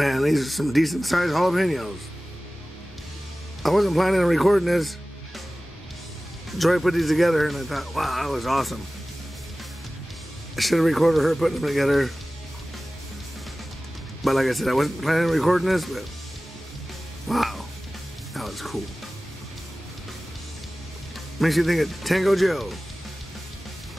Man, these are some decent sized jalapenos. I wasn't planning on recording this. Joi put these together and I thought, wow, that was awesome. I should have recorded her putting them together. But like I said, I wasn't planning on recording this, but wow, that was cool. Makes you think of Tango Joe,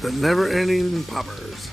the never ending poppers.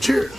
Cheers.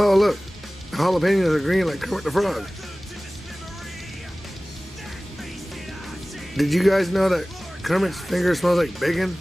Oh, look. Jalapenos are green like Kermit the Frog. Did you guys know that Kermit's finger smells like bacon?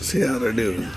See how they're doing.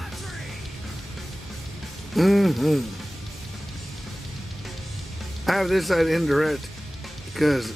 Mm-hmm. I have this side indirect because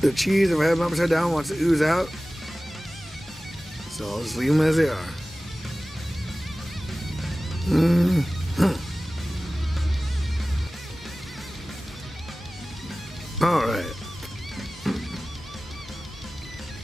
the cheese, if I have them upside down, wants to ooze out. So I'll just leave them as they are. Mm-hmm. All right.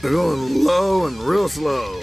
They're going low and real slow.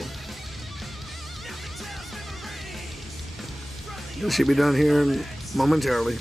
It should be done here momentarily.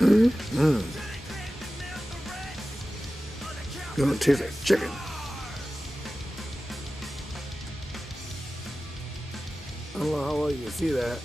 Mm-hmm. Gonna taste like chicken. I don't know how well you can see that.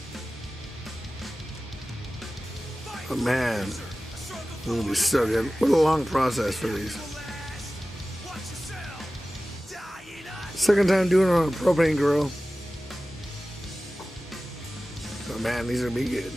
But man, it's gonna be so good. What a long process for these. Second time doing it on a propane grill. But man, these are be good.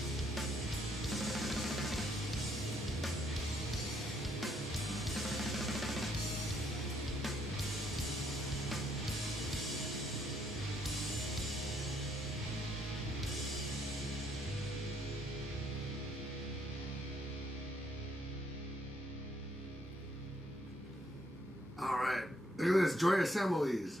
All right, look at this, Joi Assemblies.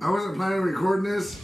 I wasn't planning on recording this,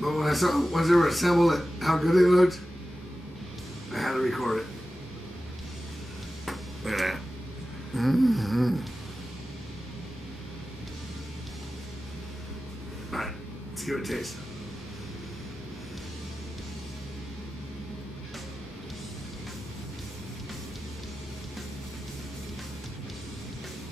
but when I saw once they were assembled, it, how good they looked, I had to record it. Look at that. Mm-hmm. All right, let's give it a taste.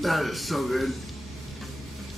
That is so good.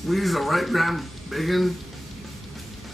We use the Wright brand bacon.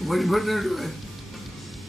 What do you put in there, Joi?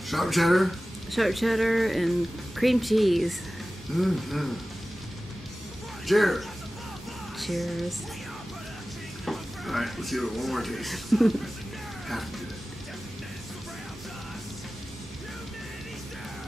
Sharp cheddar. Sharp cheddar and cream cheese. Mm-hmm. Cheers. Cheers. All right, let's give it one more taste. Have to do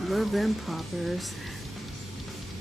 it. Love them poppers.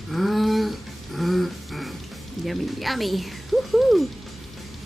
Mm, mm, mm. Yummy, yummy. Woohoo!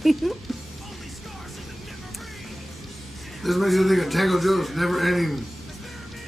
This makes you think of Tango Joe's never ending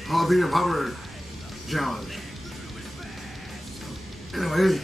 jalapeno popper challenge. Anyways,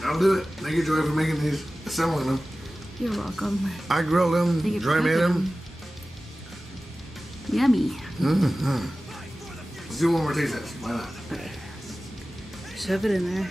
that'll do it. Thank you, Joi, for making these, assembling them. You're welcome. I grilled them, dry made them. Yummy. Mm-hmm. Let's do one more taste test. Why not? Okay. Shove it in there.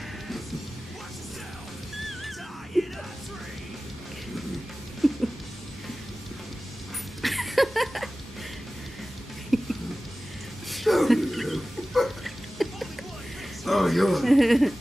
Thank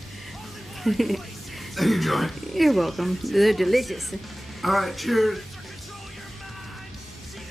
you, Joi. You're welcome. They're delicious. All right, cheers.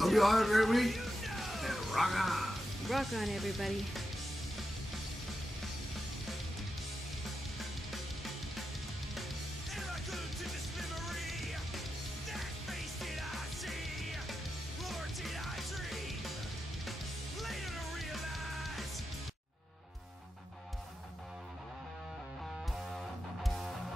Hope you all have a great week. And rock on. Rock on, everybody.